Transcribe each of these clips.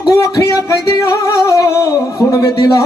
ਅੱਗੋਂ ਅੱਖੀਆਂ ਕਹਿੰਦੀਆਂ ਸੁਣ ਵੇ ਦਿਲਾ।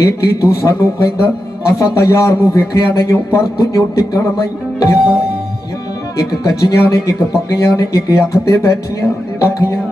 ਇਹ ਕੀ ਤੂੰ ਸਾਨੂੰ ਕਹਿੰਦਾ? ਅਸਾਂ ਤਾਂ ਯਾਰ ਨੂੰ ਵੇਖਿਆ ਨਹੀਂ, ਪਰ ਤੂੰ ਟਿਕਣ ਨਹੀਂ ਇੱਕ ਕੱਚੀਆਂ ਨੇ, ਇੱਕ ਪੱਕੀਆਂ ਨੇ, ਇੱਕ ਅੱਖ ਤੇ ਬੈਠੀਆਂ ਅੱਖੀਆਂ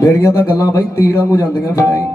ਮੇਰੀਆਂ ਤਾਂ ਗੱਲਾਂ ਬਾਈ ਤੀਰਾਂ ਨੂੰ ਜਾਂਦੀਆਂ ਫਿਰ ਐਂ।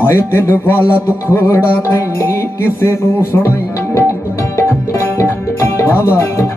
ਹਾਏ ਦਿਲ ਵਾਲਾ ਦੁਖੜਾ ਨਹੀਂ ਕਿਸੇ ਨੂੰ ਸੁਣਾਈ। Baba.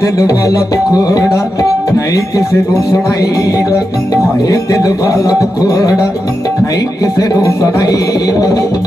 दिल वाला दुखोड़ा नहीं किसे नो सुनाई रा हाँ ये दिल वाला दुखोड़ा नहीं किसे नो सुनाई रा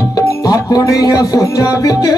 ਸੁਣਾਈਦਾ ਆਪਣੀਆਂ ਸੋਚਾਂ ਵਿੱਚ,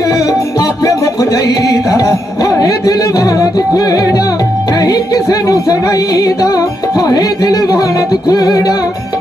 ਆਪੇ ਮੁੱਕ ਜਾਈਦਾ। ਹਾਏ ਦਿਲ ਵਾਲਾ ਦੁਖੜਾ ਨਹੀਂ ਕਿਸੇ ਨੂੰ ਸੁਣਾਈਦਾ। ਹਾਏ ਦਿਲ ਵਾਲਾ ਦੁਖੜਾ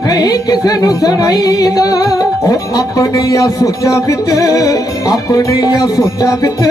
ਨਹੀਂ ਕਿਸੇ ਨੂੰ ਸੁਣਾਈਦਾ। ਉਹ ਆਪਣੀਆਂ ਸੋਚਾਂ ਵਿੱਚ, ਆਪਣੀਆਂ ਸੋਚਾਂ ਵਿੱਚ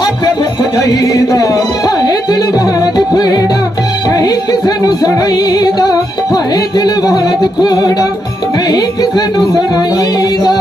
ਆਪੇ ਮੁੱਕ ਜਾਈਦਾ। ਹਾਏ ਦਿਲ ਦੁਖੜਾ ਨਹੀਂ ਕਿਸੇ ਨੂੰ ਸੁਣਾਈਦਾ। ਹਾਏ ਦਿਲ ਦੁਖੜਾ ਨਹੀਂ ਕਿਸੇ ਨੂੰ ਸੁਣਾਈਦਾ।